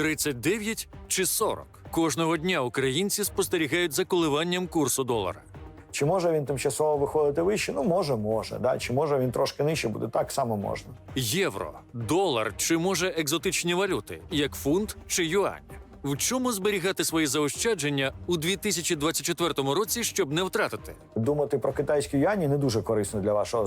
39 чи 40. Кожного дня українці спостерігають за коливанням курсу долара. Чи може він тимчасово виходити вище? Ну, може, може. Да? Чи може він трошки нижче буде? Так само можна. Євро, долар чи може екзотичні валюти, як фунт чи юань. В чому зберігати свої заощадження у 2024 році, щоб не втратити? Думати про китайські юані не дуже корисно для вашого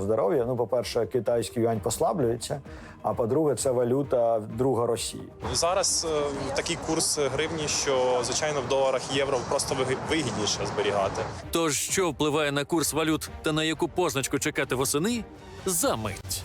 здоров'я. Ну, по-перше, китайський юань послаблюється, а по-друге, це валюта друга Росії. Зараз е, такий курс гривні, що звичайно в доларах євро просто вигідніше зберігати. Тож, що впливає на курс валют та на яку позначку чекати восени? За мить.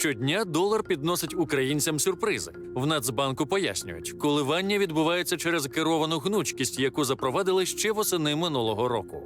Щодня долар підносить українцям сюрпризи. В Нацбанку пояснюють, коливання відбувається через керовану гнучкість, яку запровадили ще восени минулого року.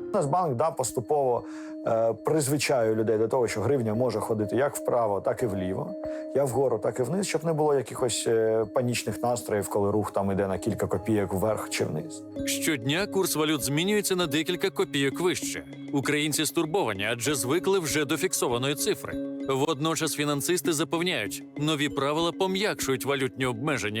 Нацбанк да, поступово е, призвичає людей до того, що гривня може ходити як вправо, так і вліво, як вгору, так і вниз, щоб не було якихось е, панічних настроїв, коли рух там іде на кілька копійок вверх чи вниз. Щодня курс валют змінюється на декілька копійок вище. Українці стурбовані, адже звикли вже до фіксованої цифри. Водночас фінансисти запевняють, нові правила пом'якшують валютні обмеження,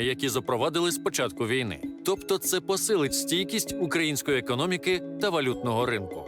які запровадили з початку війни. Тобто, це посилить стійкість української економіки та валютного ринку.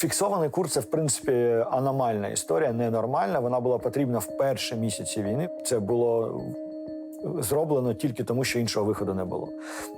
Фіксований курс це в принципі аномальна історія, ненормальна. Вона була потрібна в перші місяці війни. Це було зроблено тільки тому, що іншого виходу не було.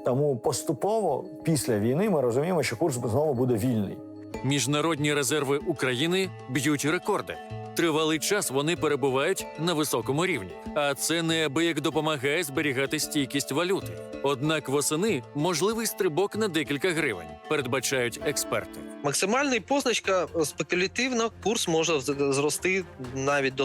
Тому поступово після війни ми розуміємо, що курс знову буде вільний. Міжнародні резерви України б'ють рекорди. Тривалий час вони перебувають на високому рівні, а це неабияк допомагає зберігати стійкість валюти. Однак восени можливий стрибок на декілька гривень, передбачають експерти. Максимальний позначка е, спекулятивно курс може зрости навіть до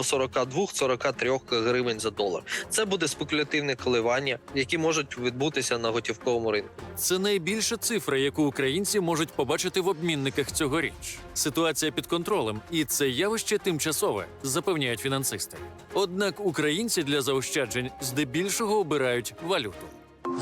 42-43 гривень за долар. Це буде спекулятивне коливання, які можуть відбутися на готівковому ринку. Це найбільша цифра, яку українці можуть побачити в обмінниках цьогоріч. Ситуація під контролем, і це явище тимчасове, запевняють фінансисти. Однак українці для заощаджень здебільшого обирають валюту.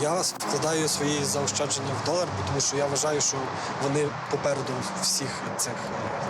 Я вкладаю свої заощадження в долар, тому що я вважаю, що вони попереду всіх цих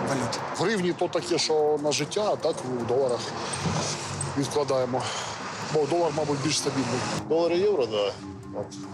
валют. В гривні то таке, що на життя, а так у доларах відкладаємо. Бо долар, мабуть, більш стабільний. Долари євро, да.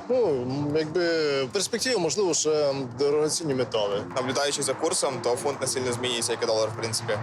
Ну, якби в перспективі, можливо, ще дорогоцінні метали. Наблюдаючи за курсом, то фунт не сильно змінюється, як і долар, в принципі.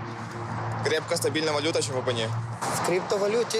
Крепка стабільна валюта, чому б ні? в криптовалюті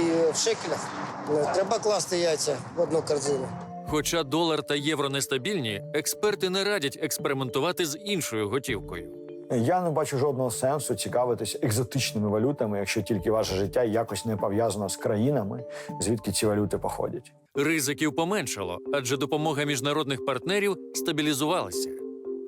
і в шекелях. Не Треба класти яйця в одну корзину. Хоча долар та євро нестабільні, експерти не радять експериментувати з іншою готівкою. Я не бачу жодного сенсу цікавитися екзотичними валютами, якщо тільки ваше життя якось не пов'язано з країнами, звідки ці валюти походять. Ризиків поменшало, адже допомога міжнародних партнерів стабілізувалася.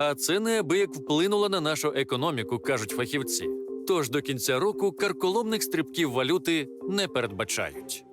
А це неабияк вплинуло на нашу економіку, кажуть фахівці. Тож до кінця року карколомних стрибків валюти не передбачають.